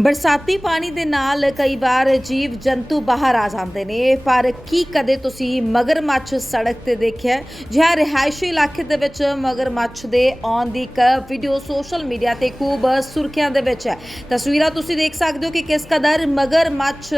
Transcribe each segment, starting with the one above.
ਬਰਸਾਤੀ ਪਾਣੀ ਦੇ ਨਾਲ ਕਈ ਵਾਰ ਜੀਵ ਜੰਤੂ ਬਾਹਰ ਆ ਜਾਂਦੇ ਨੇ, ਪਰ ਕੀ ਕਦੇ ਤੁਸੀਂ ਮਗਰਮੱਛ ਸੜਕ ਤੇ ਦੇਖਿਆ ਹੈ? ਜਿਹਾ ਰਿਹਾਇਸ਼ੀ ਇਲਾਕੇ ਦੇ ਵਿੱਚ ਮਗਰਮੱਛ ਦੇ ਆਉਣ ਦੀ ਇੱਕ ਵੀਡੀਓ ਸੋਸ਼ਲ ਮੀਡੀਆ ਤੇ ਖੂਬ ਸੁਰਖੀਆਂ ਦੇ ਵਿੱਚ ਹੈ ਤਸਵੀਰਾਂ ਤੁਸੀਂ ਦੇਖ ਸਕਦੇ ਹੋ ਕਿ ਕਿਸ ਕਦਰ ਮਗਰਮੱਛ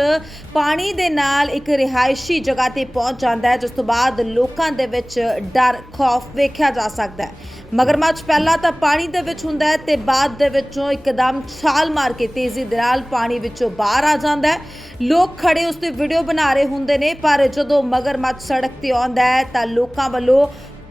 ਪਾਣੀ ਦੇ ਨਾਲ ਇੱਕ ਰਿਹਾਇਸ਼ੀ ਜਗ੍ਹਾ ਤੇ ਪਹੁੰਚ ਜਾਂਦਾ ਹੈ, ਜਿਸ ਤੋਂ ਬਾਅਦ ਲੋਕਾਂ ਦੇ ਵਿੱਚ ਡਰ, ਖੌਫ ਵੇਖਿਆ ਜਾ ਸਕਦਾ ਹੈ ਮਗਰਮੱਛ ਪਹਿਲਾਂ ਤਾਂ ਪਾਣੀ ਦੇ ਵਿੱਚ ਹੁੰਦਾ ਹੈ ਤੇ ਬਾਅਦ ਦੇ ਵਿੱਚੋਂ ਇੱਕਦਮ ਛਾਲ ਮਾਰ ਕੇ ਤੇਜ਼ੀ ਦੇ ਨਾਲ ਪਾਣੀ ਵਿੱਚੋਂ ਬਾਹਰ ਆ ਜਾਂਦਾ ਹੈ। ਲੋਕ ਖੜੇ ਉਸ ਤੇ ਵੀਡੀਓ ਬਣਾ ਰਹੇ ਹੁੰਦੇ ਨੇ, ਪਰ ਜਦੋਂ ਮਗਰਮੱਛ ਸੜਕ ਤੇ ਆਉਂਦਾ ਹੈ ਤਾਂ ਲੋਕਾਂ ਵੱਲੋਂ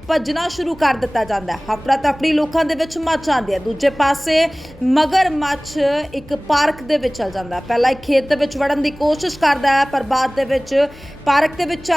ਭੱਜਣਾ ਸ਼ੁਰੂ ਕਰ ਦਿੱਤਾ ਜਾਂਦਾ ਹੈ। ਹਫੜਾ ਤਫੜੀ ਲੋਕਾਂ ਦੇ ਵਿੱਚ ਮਚ ਆਉਂਦੀ ਹੈ। ਦੂਜੇ ਪਾਸੇ ਮਗਰਮੱਛ ਇੱਕ ਪਾਰਕ ਦੇ ਵਿੱਚ ਚਲ ਜਾਂਦਾ ਹੈ। ਪਹਿਲਾਂ ਇੱਕ ਖੇਤ ਦੇ ਵਿੱਚ ਵੜਨ ਦੀ ਕੋਸ਼ਿਸ਼ ਕਰਦਾ ਹੈ, ਪਰ ਬਾਅਦ ਦੇ ਵਿੱਚ ਪਾਰਕ ਦੇ ਵਿੱਚ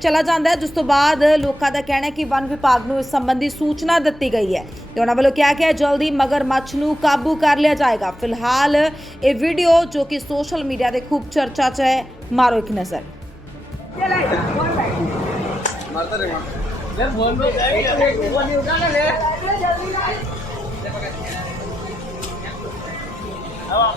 ਚਲਾ ਜਾਂਦਾ ਹੈ। ਜਿਸ ਤੋਂ ਬਾਅਦ ਲੋਕਾਂ ਦਾ ਕਹਿਣਾ ਹੈ ਕਿ ਵਨ ਵਿਭਾਗ ਨੂੰ ਇਸ ਸੰਬੰਧੀ ਸੂਚਨਾ ਦਿੱਤੀ ਗਈ ਹੈ ਤੇ ਉਹਨਾਂ ਵੱਲੋਂ ਕਿਹਾ ਗਿਆ ਹੈ ਜਲਦੀ ਮਗਰਮੱਛ ਨੂੰ ਕਾਬੂ ਕਰ ਲਿਆ ਜਾਏਗਾ। ਫਿਲਹਾਲ ਇਹ ਵੀਡੀਓ ਜੋ ਕਿ ਸੋਸ਼ਲ ਮੀਡੀਆ ਤੇ ਖੂਬ ਚਰਚਾ 'ਚ ਹੈ, ਮਾਰੋ ਇੱਕ ਨਜ਼ਰ।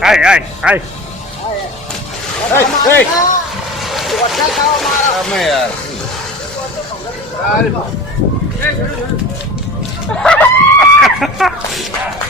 ai ai ai ai ai તમે યાર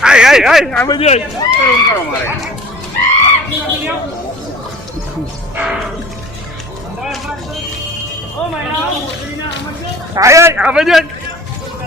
ai ai ai ai mới đi? કરો મારે આયા આ બધું